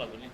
লাগবে না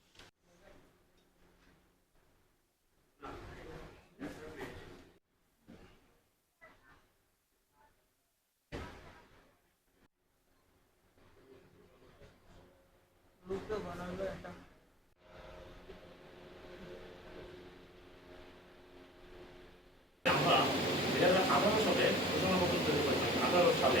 আমরা দুই হাজার আঠারো সালে ঘোষণা তৈরি করেছিলাম আঠারো সালে।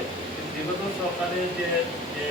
বিগত সরকারের যে যে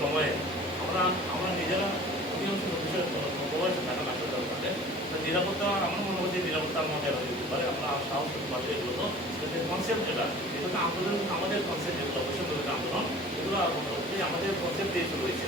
সময়ে আমরা আমরা নিজেরা অধিকাংশ বিষয়ে প্রবাসে থাকা নাটক দরকারে নিরাপত্তা, আমার মনে হয় যে নিরাপত্তা আমাদের হয়ে যেতে পারে। আমরা সাহস পারি এগুলো তো। যে কনসেপ্ট যেটা এগুলো আন্দোলন, আমাদের কনসেপ্ট যেগুলো অবশ্যই আন্দোলন, এগুলো হচ্ছে আমাদের কনসেপ্ট দিয়ে শুরু হয়েছে।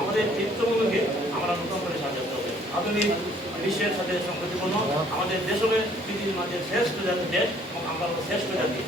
আমাদের চিত্রভূমিকে আমরা নতুন করে সাজাতে হবে। আধুনিক বিশ্বের সাথে সংগতিপূর্ণ, আমাদের দেশ হবে পৃথিবীর মাঝে শ্রেষ্ঠ জাতি দেশ এবং আমরা শ্রেষ্ঠ জাতি।